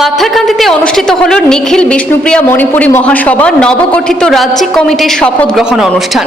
পাথারকান্দিতে অনুষ্ঠিত হল নিখিল বিষ্ণুপ্রিয়া মণিপুরী মহাসভা নবগঠিত রাজ্যিক কমিটির শপথ গ্রহণ অনুষ্ঠান।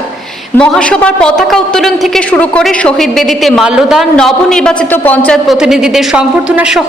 মহাসভার পতাকা উত্তোলন থেকে শুরু করে শহীদ বেদিতে মাল্যদান, নবনির্বাচিত পঞ্চায়েত প্রতিনিধিদের সংবর্ধনা সহ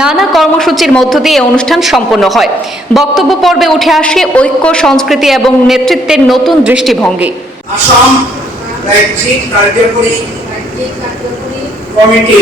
নানা কর্মসূচির মধ্য দিয়ে অনুষ্ঠান সম্পন্ন হয়। বক্তব্য পর্বে উঠে আসে ঐক্য, সংস্কৃতি এবং নেতৃত্বের নতুন দৃষ্টিভঙ্গি। কমিটি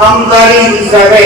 সরকারি হিসাবে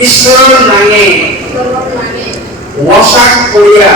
ঈশ্বর নাঙে। ওয়াসাক করিয়া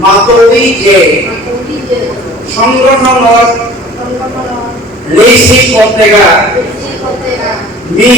মাতবি যে। সংগঠনত সংগঠন লেসি পত্রিকা মি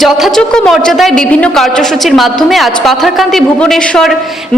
যথাযোগ্য মর্যাদায় বিভিন্ন কার্যসূচির মাধ্যমে আজ Patharkandi Bhubaneswar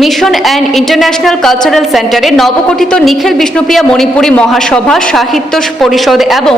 mission and international cultural সেন্টারে নবগঠিত নিখিল বিষ্ণুপ্রিয়া মণিপুরী মহাসভা, সাহিত্য পরিষদ এবং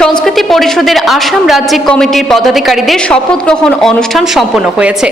সংস্কৃতি পরিষদের আসাম রাজ্যিক কমিটির পদাধিকারীদের শপথ গ্রহণ অনুষ্ঠান সম্পন্ন হয়েছে।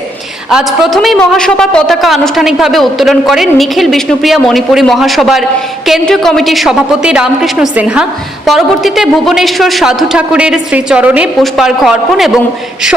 আজ প্রথমেই মহাসভার পতাকা আনুষ্ঠানিকভাবে উত্তোলন করেন নিখিল বিষ্ণুপ্রিয়া মণিপুরী মহাসভার কেন্দ্রীয় কমিটির সভাপতি রামকৃষ্ণ সিনহা। পরবর্তীতে ভুবনেশ্বর সাধু ঠাকুরের শ্রীচরণে পুষ্পার্ঘ অর্পণ এবং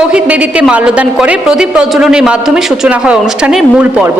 শহীদ বেদিতে মাল্যদান করে প্রদীপ প্রজ্বলনের মাধ্যমে সূচনা হয় অনুষ্ঠানের মূল পর্ব।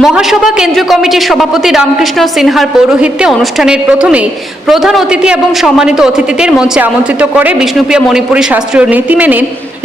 মহাসভা কেন্দ্রীয় কমিটির সভাপতি রামকৃষ্ণ সিনহার পৌরোহিত্যে অনুষ্ঠানের প্রথমেই প্রধান অতিথি এবং সম্মানিত অতিথিদের মঞ্চে আমন্ত্রিত করে বিষ্ণুপ্রিয়া মণিপুরী শাস্ত্রীয় নীতি মেনে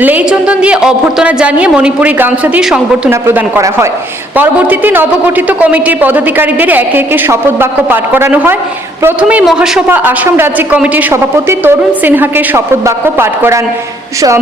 লেইচন্দন দিয়ে অভ্যর্থনা জানিয়ে মণিপুরী গামছা দিয়ে সংবর্ধনা প্রদান করা হয়। পরবর্তীতে নবগঠিত কমিটির পদাধিকারীদের একে একে শপথ বাক্য পাঠ করানো হয়। প্রথমেই মহাসভা আসাম রাজ্যিক কমিটির সভাপতি তরুণ সিনহাকে শপথ বাক্য পাঠ করান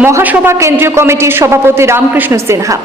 মহাসভা কেন্দ্রীয় কমিটির সভাপতি রামকৃষ্ণ সিনহা।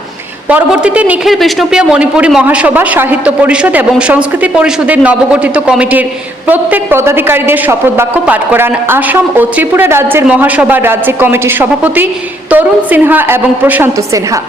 পরবর্তীতে নিখিল বিষ্ণুপ্রিয়া মণিপুরী মহাসভা, সাহিত্য পরিষদ এবং সংস্কৃতি পরিষদের নবগঠিত কমিটির প্রত্যেক পদাধিকারীদের শপথ বাক্য পাঠ করান আসাম ও ত্রিপুরা রাজ্যের মহাসভার রাজ্যিক কমিটির সভাপতি তরুণ সিনহা এবং প্রশান্ত সিনহা।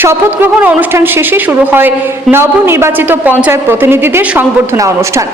শপথ গ্রহণ অনুষ্ঠান শেষে শুরু হয় নবনির্বাচিত পঞ্চায়েত প্রতিনিধিদের সংবর্ধনা অনুষ্ঠান।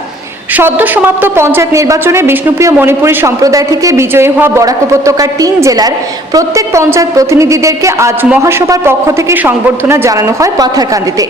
সদ্য সমাপ্ত পঞ্চায়েত নির্বাচনে বিষ্ণুপ্রিয় মণিপুরী সম্প্রদায় থেকে বিজয়ী হওয়া বরাক উপত্যকার তিন জেলার প্রত্যেক পঞ্চায়েত প্রতিনিধিদেরকে আজ মহাসভার পক্ষ থেকে সংবর্ধনা জানানো হয় পাথারকান্দিতে।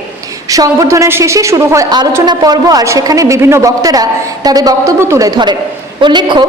সংবর্ধনা শেষে শুরু হয় আলোচনা পর্ব আর সেখানে বিভিন্ন বক্তারা তাদের বক্তব্য তুলে ধরেন। উল্লেখ্য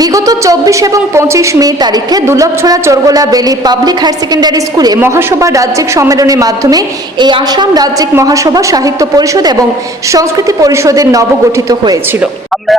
বিগত চব্বিশ এবং পঁচিশ মে তারিখে Durlavchhara Chorgola Beli public higher secondary স্কুলে মহাসভা রাজ্যিক সম্মেলনের মাধ্যমে এই আসাম রাজ্যিক মহাসভা সাহিত্য পরিষদ এবং সংস্কৃতি পরিষদের নবগঠিত হয়েছিল। আমরা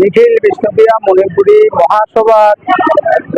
নিখিল বিষ্ণুপ্রিয়া মণিপুরী মহাসভার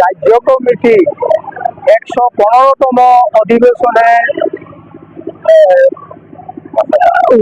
রাজ্য কমিটি একশো পনেরোতম অধিবেশনে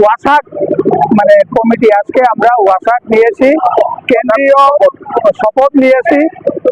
ওয়াসাক মানে কমিটি আজকে আমরা ওয়াসাক নিয়েছি। কেন্দ্রীয় শপথ নিয়েছি।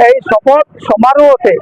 এই শপথ সমারোহতে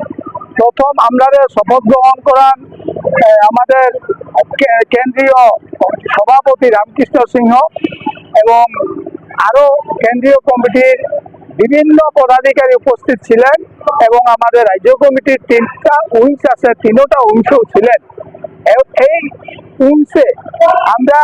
প্রথম আমরা শপথ গ্রহণ করান আমাদের কেন্দ্রীয় সভাপতি রামকৃষ্ণ সিংহ এবং আরও কেন্দ্রীয় কমিটির বিভিন্ন পদাধিকারী উপস্থিত ছিলেন এবং আমাদের রাজ্য কমিটির তিনটা উইংস আছে, তিনোটা উইংসও ছিলেন। এই উইংসে আমরা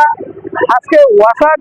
আজকে ওয়াসাক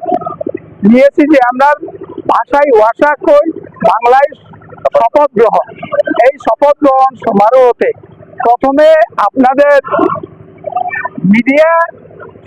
নিয়েছি যে আমরা ভাষায় ওয়াসাক কই বাংলায় শপথ গ্রহণ। এই শপথ গ্রহণ সমারোহতে প্রথমে আপনাদের মিডিয়া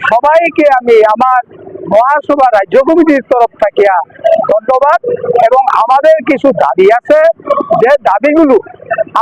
সবাইকে আমি আমার মহাসভা রাজ্য কমিটির তরফ থেকে ধন্যবাদ এবং আমাদের কিছু দাবি আছে যে দাবিগুলো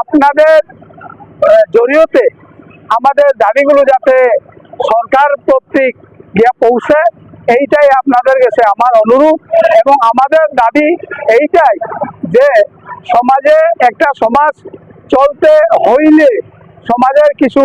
আপনাদের আহ, জরিয়তে আমাদের দাবিগুলো যাতে সরকার কর্তৃক গিয়ে পৌঁছে এইটাই আপনাদের কাছে আমার অনুরোধ এবং আমাদের দাবি এইটাই যে সমাজে একটা সমাজ চলতে হইলে সমাজের কিছু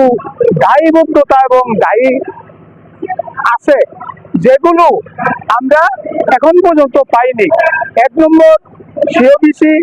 দায়বদ্ধতা এবং দায়ী আছে, যেগুলো আমরা এখন পর্যন্ত পাইনি। এক নম্বর সিওবিসি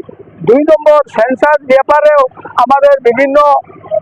দুই নম্বর সেন্সার ব্যাপারেও আমাদের বিভিন্ন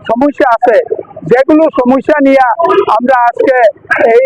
সমস্যা আছে। যেগুলো সমস্যা নিয়ে আমরা আজকে এই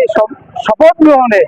শপথ গ্রহণে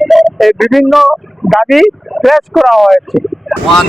এই বিভিন্ন দাবি প্রেস করা হয়েছে।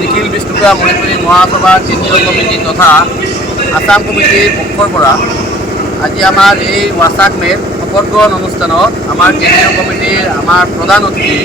নিখিল বিষ্ণুপুৰা মণিপুৰী মহাসভাৰ কেন্দ্ৰীয় কমিটি তথা আছাম কমিটিৰ পক্ষৰ পৰা আজি আমাৰ এই ৱাচাক মেল শপত গ্ৰহণ অনুষ্ঠানত আমাৰ কেন্দ্ৰীয় কমিটিৰ আমাৰ প্ৰধান অতিথি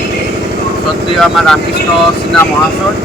শ্ৰদ্ধেয় আমাৰ ৰামকৃষ্ণ সিনহা মহাশয়,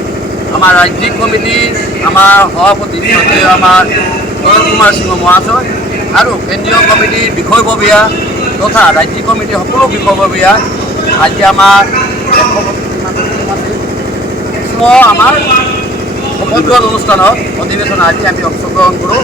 আমাৰ ৰাজ্যিক কমিটিৰ আমাৰ সভাপতি শ্ৰদ্ধেয় আমাৰ তৰুণ কুমাৰ সিংহ মহাশয় আৰু কেন্দ্ৰীয় কমিটিৰ বিষয়ববীয়া তথা ৰাজ্যিক কমিটিৰ সকলো বিষয়ববীয়া আজি আমাৰ আমাৰ শপতগ্ৰহণ অনুষ্ঠানত অধিৱেশন আজি আমি অংশগ্ৰহণ কৰোঁ।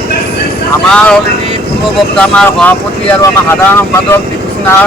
আমাৰ অলৰেডি পূৰ্ব বক্তা আমাৰ সভাপতি আৰু আমাৰ সাধাৰণ সম্পাদক দীপু সিনহা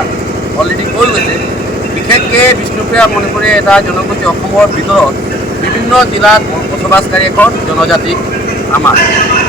অলৰেডি কৈ গৈছে। বিশেষকৈ বিষ্ণুপ্ৰিয়া মণিপুৰী এটা জনগোষ্ঠী অসমৰ ভিতৰত বিভিন্ন জিলাত বসবাসকাৰী এখন জনজাতি আমাৰ।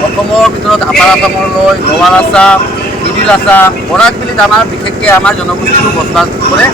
অসমৰ ভিতৰত আপাৰ আছামলৈ লোৱাৰ আছাম মিডিল আছাম বৰাকবিলিত আমাৰ, বিশেষকৈ আমাৰ জনগোষ্ঠীটো বসবাস কৰে।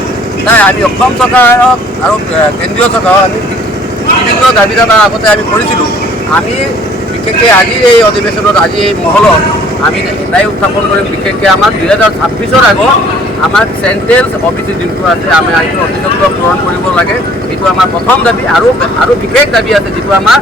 তাই আমি অসম চৰকাৰক আৰু কেন্দ্ৰীয় চৰকাৰক আমি বিভিন্ন দাবি দাবা আগতে আমি কৰিছিলোঁ। আমি বিশেষকৈ আজিৰ এই অধিৱেশনত, আজি এই মহলত আমি এটাই উত্থাপন কৰিম। বিশেষকৈ আমাৰ দুহেজাৰ ছাব্বিছৰ আগত আমাৰ চেণ্ট্ৰেল অফিচৰ যোনটো আছে, আমি সেইটো অতিসত্ব পূৰণ কৰিব লাগে। সেইটো আমাৰ প্ৰথম দাবি। আৰু আৰু বিশেষ দাবি আছে, যিটো আমাৰ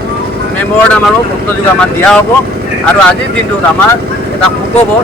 মেমৰেণ্ডাম আৰু পত্ৰযোগ আমাৰ দিয়া হ'ব। আৰু আজিৰ দিনটোত আমাৰ এটা সুখবৰ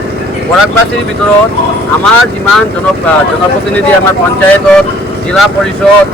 বৰাকবাসীৰ ভিতৰত আমাৰ যিমান জন জনপ্ৰতিনিধি আমাৰ পঞ্চায়তত, জিলা পৰিষদ,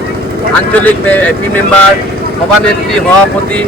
আঞ্চলিক এ পি মেম্বাৰ সভানেত্ৰী সভাপতি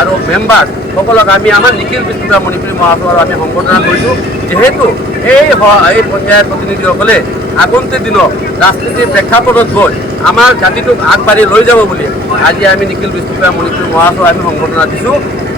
আৰু মেম্বাৰ সকলক আমি আমাৰ নিখিল বিষ্ণুপ্ৰিয়া মণিপুৰী মহাসভাৰ আমি সম্বৰ্ধনা কৰিছোঁ। যিহেতু এই এই পঞ্চায়ত প্ৰতিনিধিসকলে আগন্তুক দিনত ৰাজনীতিৰ প্ৰেক্ষাপটত গৈ আমাৰ জাতিটোক আগবাঢ়ি লৈ যাব বুলি আজি আমি নিখিল বিষ্ণুপ্ৰিয়া মণিপুৰী মহাসভা আমি সম্বৰ্ধনা দিছোঁ।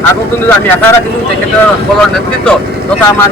আগন্তুক দিনত আমি আশা ৰাখিছোঁ তেখেতৰ নেতৃত্বত তথা আমাৰ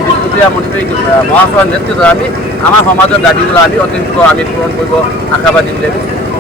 মণিপুৰী আহ, মহাসভাৰ নেতৃত্বত আমি আমাৰ সমাজৰ দাবীবিলাক আমি অতি আমি পূৰণ কৰিব আশাবাদী বুলি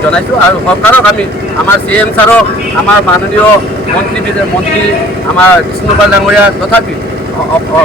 জনাইছোঁ। আৰু চৰকাৰক আমি আমাৰ চি এম ছাৰক আমাৰ মাননীয় মন্ত্ৰী মন্ত্ৰী আমাৰ কৃষ্ণপাল ডাঙৰীয়া তথাপি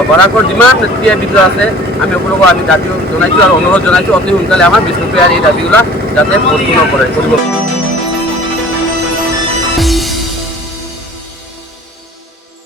বৰাকৰ যিমান নেতৃত্ব বিদ্য আছে আমি সকলোকে আমি দাবি জনাইছোঁ আৰু অনুৰোধ জনাইছোঁ অতি সোনকালে আমাৰ বিষ্ণুপ্ৰিয়াৰ এই দাবীবিলাক যাতে সম্পূৰ্ণ কৰে কৰিব।